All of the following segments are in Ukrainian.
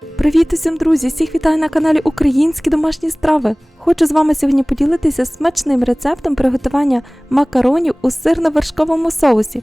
Привіт усім, друзі! Всіх вітаю на каналі Українські домашні страви. Хочу з вами сьогодні поділитися смачним рецептом приготування макаронів у сирно-вершковому соусі.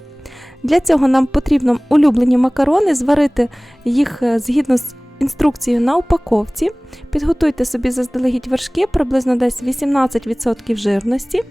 Для цього нам потрібно улюблені макарони, зварити їх е, згідно з інструкцією на упаковці. Підготуйте собі заздалегідь вершки приблизно десь 18% жирності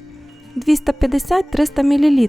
250-300 мл.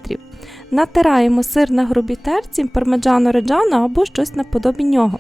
Натираємо сир на грубій терці, пармеджано реджано або щось наподобі нього.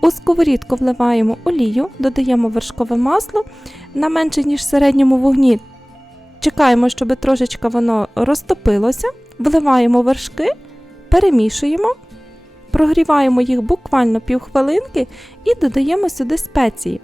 У сковорідку вливаємо олію, додаємо вершкове масло на менше ніж середньому вогні. Чекаємо, щоб трошечки воно розтопилося, вливаємо вершки, перемішуємо, прогріваємо їх буквально півхвилинки і додаємо сюди спеції.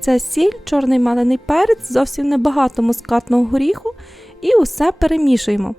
Це сіль, чорний малений перець, зовсім небагато мускатного горіху і усе перемішуємо.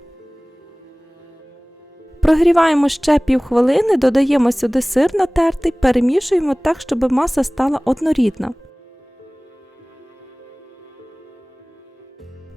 Прогріваємо ще півхвилини, додаємо сюди сир натертий, перемішуємо так, щоб маса стала однорідна.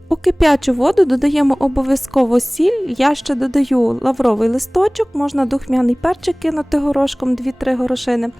У кип'ячу воду додаємо обов'язково сіль. Я ще додаю лавровий листочок, можна духмяний перчик кинути горошком 2-3 горошини.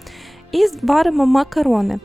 І зваримо макарони.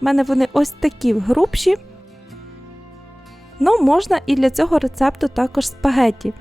У мене вони ось такі грубші. Ну, можна і для цього рецепту також спагетті.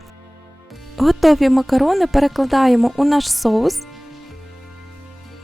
Готові макарони перекладаємо у наш соус.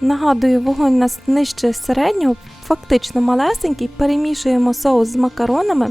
Нагадую, вогонь нас нижче середнього, фактично малесенький. Перемішуємо соус з макаронами.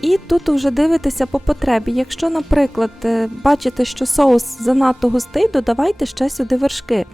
І тут вже дивитеся по потребі. Якщо, наприклад, е, бачите, що соус занадто густий, додавайте ще сюди вершки.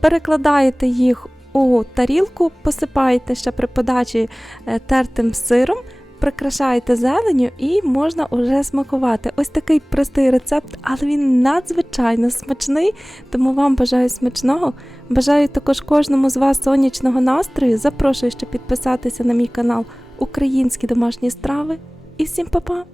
Перекладаєте їх у тарілку, посипаєте ще при подачі е, тертим сиром прикрашаєте зеленю і можна уже смакувати. Ось такий простий рецепт, але він надзвичайно смачний, тому вам бажаю смачного. Бажаю також кожному з вас сонячного настрою. Запрошую ще підписатися на мій канал Українські домашні страви. І всім па-па!